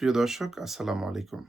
প্রিয় দর্শক, আসসালামু আলাইকুম।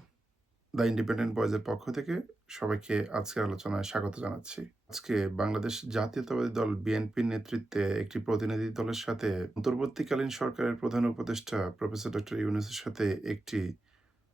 দ্য ইন্ডিপেন্ডেন্ট বয়েজের পক্ষ থেকে সবাইকে আজকের আলোচনায় স্বাগত জানাচ্ছি। আজকে বাংলাদেশ জাতীয়তাবাদী দল বিএনপির নেতৃত্বে একটি প্রতিনিধি দলের সাথে অন্তর্বর্তীকালীন সরকারের প্রধান উপদেষ্টা প্রফেসর ডক্টর ইউনুসের সাথে একটি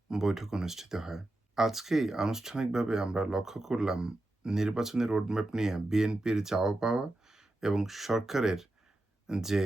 বৈঠক অনুষ্ঠিত হয়। আজকেই আনুষ্ঠানিকভাবে আমরা লক্ষ্য করলাম নির্বাচনী রোডম্যাপ নিয়ে বিএনপির চাওয়া পাওয়া এবং সরকারের যে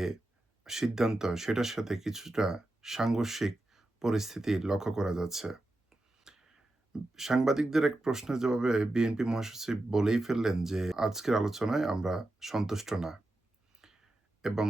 সিদ্ধান্ত, সেটার সাথে কিছুটা সাংঘর্ষিক পরিস্থিতি লক্ষ্য করা যাচ্ছে। সাংবাদিকদের এক প্রশ্নের জবাবে বিএনপি মহাসচিব বলেই ফেললেন যে, আজকের আলোচনায় আমরা সন্তুষ্ট না। এবং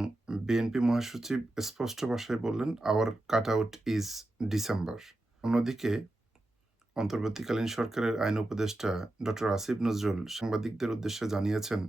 বিএনপি মহাসচিব স্পষ্ট ভাষায় বললেন our cut out is December অন্যদিকে, অন্তর্বর্তীকালীন সরকারের আইন উপদেষ্টা ডক্টর আসিফ নজরুল সাংবাদিকদের উদ্দেশ্যে জানিয়েছেন,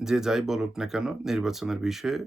যে যাই বলুক না কেন, নির্বাচনের বিষয়ে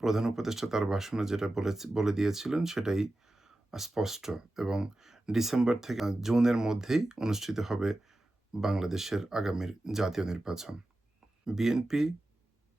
প্রধান উপদেষ্টা তার ভাষণে যেটা বলে বলে দিয়েছিলেন সেটাই স্পষ্ট এবং ডিসেম্বর থেকে জুনের মধ্যেই অনুষ্ঠিত হবে বাংলাদেশের আগামীর জাতীয় নির্বাচন। বিএনপি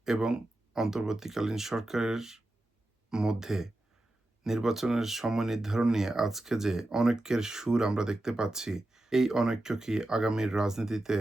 এবং অন্তর্বর্তীকালীন সরকারের মধ্যে নির্বাচনের সময় নির্ধারণ নিয়ে আজকে যে অনৈক্যের সুর আমরা দেখতে পাচ্ছি, এই অনৈক্য কি আগামীর রাজনীতিতে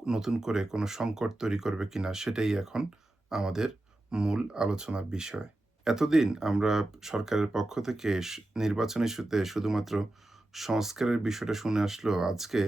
নতুন করে কোনো সংকট তৈরি করবে কিনা সেটাই এখন আমাদের মূল আলোচনার বিষয়। এতদিন আমরা সরকারের পক্ষ থেকে নির্বাচন ইস্যুতে শুধুমাত্র সংস্কারের বিষয়টা শুনে আসলো। আজকে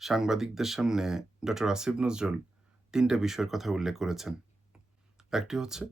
সাংবাদিকদের সামনে ডক্টর আসিফ নজরুল তিনটা বিষয়ের কথা উল্লেখ করেছেন। একটি হচ্ছে,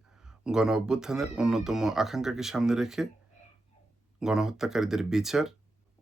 গণ অভ্যুত্থানের অন্যতম আকাঙ্ক্ষাকে সামনে রেখে গণহত্যাকারীদের বিচার,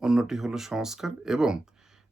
অন্যটি হলো সংস্কার এবং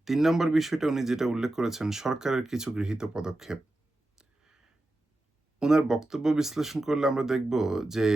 তিন নম্বর বিষয়টা উনি যেটা উল্লেখ করেছেন, সরকারের কিছু গৃহীত পদক্ষেপ। ওনার বক্তব্য বিশ্লেষণ করলে আমরা দেখব যে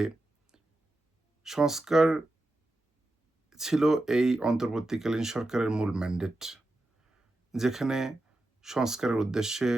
সংস্কার ছিল এই অন্তর্বর্তীকালীন সরকারের মূল ম্যান্ডেট যেখানে সংস্কারের উদ্দেশ্যে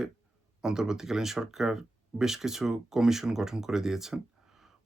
অন্তর্বর্তীকালীন সরকার বেশ কিছু কমিশন গঠন করে দিয়েছেন।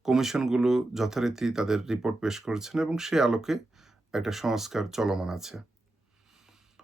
কমিশনগুলো যথারীতি তাদের রিপোর্ট পেশ করেছেন এবং সে আলোকে একটা সংস্কার চলমান আছে।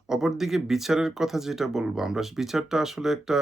অপরদিকে বিচারের কথা যেটা বলব, আমরা বিচারটা আসলে একটা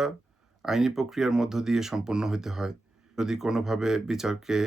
আইনি প্রক্রিয়ার মধ্য দিয়ে সম্পন্ন হতে হয়। যদি কোনোভাবে বিচারকে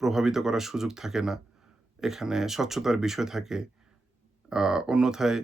প্রভাবিত করার সুযোগ থাকে না, এখানে স্বচ্ছতার বিষয় থাকে অন্যথায়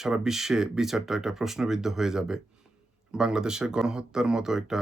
সারা বিশ্বে বিচারটা একটা প্রশ্নবিদ্ধ হয়ে যাবে। বাংলাদেশের গণহত্যার মতো একটা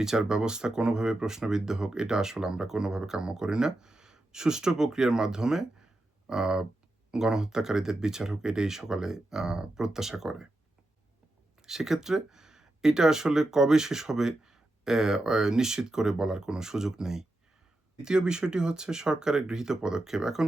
বিচার ব্যবস্থা কোনোভাবে প্রশ্নবিদ্ধ হোক, এটা আসলে আমরা কোনোভাবে কাম্য করি না। সুষ্ঠু প্রক্রিয়ার মাধ্যমে গণহত্যাকারীদের বিচার হোক, এটাই সকালে প্রত্যাশা করে। সেক্ষেত্রে এটা আসলে কবে শেষ হবে নিশ্চিত করে বলার কোনো সুযোগ নেই। দ্বিতীয় বিষয়টি হচ্ছে সরকারের গৃহীত পদক্ষেপ। এখন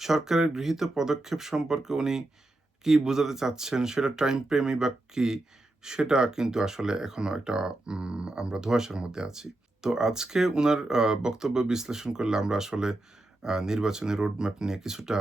সরকারের গৃহীত পদক্ষেপ সম্পর্কে উনি কি বোঝাতে চাচ্ছেন, সেটা টাইম প্রেমই বা কি, সেটা কিন্তু আসলে এখনও একটা আমরা ধোঁয়াশার মধ্যে আছি। তো আজকে উনার বক্তব্য বিশ্লেষণ করলে আমরা আসলে নির্বাচনী রোডম্যাপ নিয়ে কিছুটা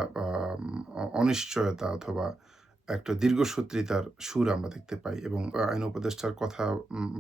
অনিশ্চয়তা অথবা একটা দীর্ঘসূত্রিতার সুর আমরা দেখতে পাই এবং আইন উপদেষ্টার কথা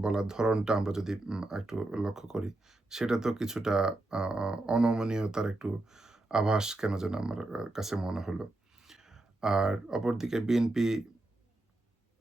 বলার ধরনটা আমরা যদি একটু লক্ষ্য করি, সেটা তো কিছুটা অনমনীয়তার একটু আভাস কেন যেন আমার কাছে মনে হলো। আর অপরদিকে বিএনপি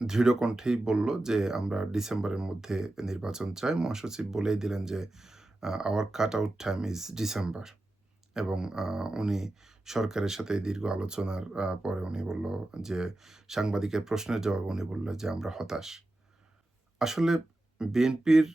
দৃঢ় কণ্ঠেই বলল যে, আমরা ডিসেম্বরের মধ্যে নির্বাচন চাই। মহাসচিব বলেই দিলেন যে our cut out time is December এবং উনি সরকারের সাথে দীর্ঘ আলোচনার পরে উনি বলল যে, সাংবাদিকের প্রশ্নের জবাবে উনি বলল যে, আমরা হতাশ। আসলে বিএনপির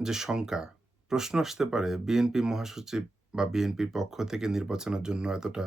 যে শঙ্কা, প্রশ্ন আসতে পারে, বিএনপি মহাসচিব বা বিএনপির পক্ষ থেকে নির্বাচনের জন্য এতটা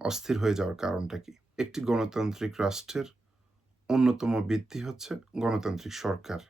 অস্থির হয়ে যাওয়ার কারণটা কি? একটি গণতান্ত্রিক রাষ্ট্রের অন্যতম ভিত্তি হচ্ছে গণতান্ত্রিক সরকার।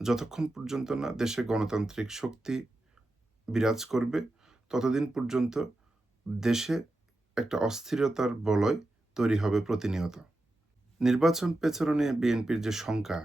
যতক্ষণ পর্যন্ত না দেশে গণতান্ত্রিক শক্তি বিরাজ করবে ততদিন পর্যন্ত দেশে একটা অস্থিরতার বলয় তৈরি হবে প্রতিনিয়ত। নির্বাচন পেছনে বিএনপির যে শঙ্কা,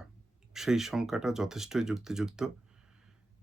সেই শঙ্কাটা যথেষ্টই যুক্তিযুক্ত।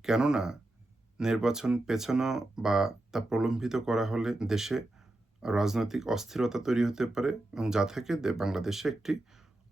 কেননা, নির্বাচন পেছানো বা তা প্রলম্বিত করা হলে দেশে রাজনৈতিক অস্থিরতা তৈরি হতে পারে এবং যা থেকে বাংলাদেশে একটি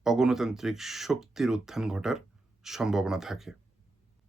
অগণতান্ত্রিক শক্তির উত্থান ঘটার সম্ভাবনা থাকে।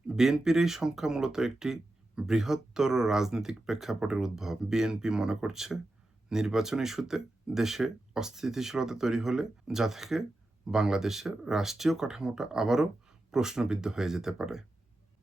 বিএনপির এই সংখ্যা মূলত একটি বৃহত্তর রাজনৈতিক প্রেক্ষাপটের উদ্ভব। বিএনপি মনে করছে, নির্বাচন ইস্যুতে দেশে অস্থিতিশীলতা তৈরি হলে যা থেকে বাংলাদেশের রাষ্ট্রীয় কাঠামোটা আবারও প্রশ্নবিদ্ধ হয়ে যেতে পারে।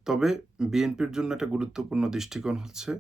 তবে বিএনপির জন্য একটা গুরুত্বপূর্ণ দৃষ্টিকোণ হচ্ছে,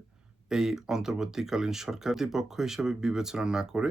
এই অন্তর্বর্তীকালীন সরকার কর্তৃপক্ষ হিসেবে বিবেচনা না করে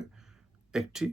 একটি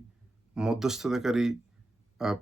মধ্যস্থতাকারী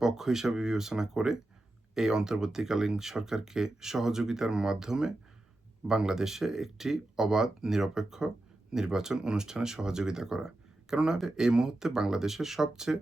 পক্ষ হিসাবে বিবেচনা করে এই অন্তর্বর্তীকালীন সরকারকে সহযোগিতার মাধ্যমে বাংলাদেশে একটি অবাধ, নিরপেক্ষ নির্বাচন অনুষ্ঠানে সহযোগিতা করা। কেননা এই মুহূর্তে বাংলাদেশের সবচেয়ে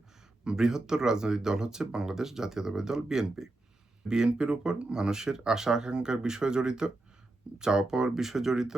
বৃহত্তর রাজনৈতিক দল হচ্ছে বাংলাদেশ জাতীয়তাবাদী দল বিএনপি বিএনপির উপর মানুষের আশা আকাঙ্ক্ষার বিষয় জড়িত, চাওয়া পাওয়ার বিষয় জড়িত,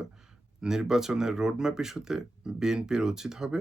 নির্বাচনের রোডম্যাপ ইস্যুতে বিএনপির উচিত হবে।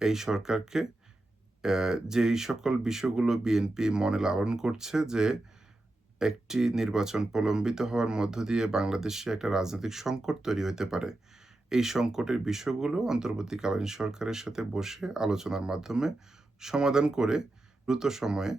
এই সরকারকে যে এই সকল বিষয়গুলো বিএনপি মনে লালন করছে যে একটি নির্বাচন প্রলম্বিত হওয়ার মধ্য দিয়ে বাংলাদেশে একটা রাজনৈতিক সংকট তৈরি হতে পারে। এই সংকটের বিষয়গুলো অন্তর্বর্তীকালীন সরকারের সাথে বসে আলোচনার মাধ্যমে সমাধান করে দ্রুত সময়ে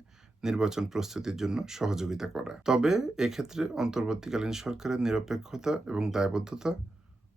নির্বাচন প্রস্তুতির জন্য সহযোগিতা করা। তবে এক্ষেত্রে অন্তর্বর্তীকালীন সরকারের নিরপেক্ষতা এবং দায়বদ্ধতা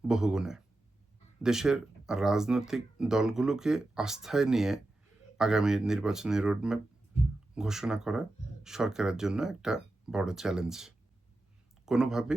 বহুগুণে। দেশের রাজনৈতিক দলগুলোকে আস্থায় নিয়ে আগামী নির্বাচনী রোডম্যাপ ঘোষণা করা সরকারের জন্য একটা বড় চ্যালেঞ্জ কোনোভাবে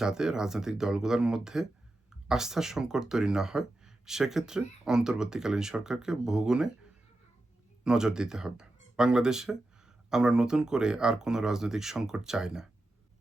যাতে রাজনৈতিক দলগুলোর মধ্যে আস্থার সংকট তৈরি না হয়, সেক্ষেত্রে অন্তর্বর্তীকালীন সরকারকে বহুগুণে নজর দিতে হবে। বাংলাদেশে আমরা নতুন করে আর কোনো রাজনৈতিক সংকট চাই না।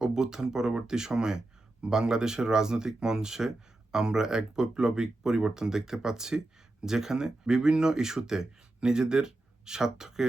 অভ্যুত্থান পরবর্তী সময়ে বাংলাদেশের রাজনৈতিক মঞ্চে আমরা এক বৈপ্লবিক পরিবর্তন দেখতে পাচ্ছি, যেখানে বিভিন্ন ইস্যুতে নিজেদের স্বার্থকে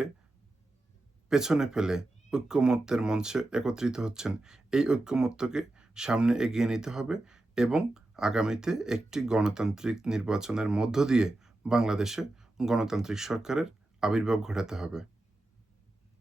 পেছনে ফেলে ঐক্যমত্যের মঞ্চে একত্রিত হচ্ছেন। এই ঐক্যমত্যকে সামনে এগিয়ে নিতে হবে এবং আগামীতে একটি গণতান্ত্রিক নির্বাচনের মধ্য দিয়ে বাংলাদেশে গণতান্ত্রিক সরকারের আবির্ভাব ঘটাতে হবে।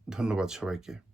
ধন্যবাদ সবাইকে।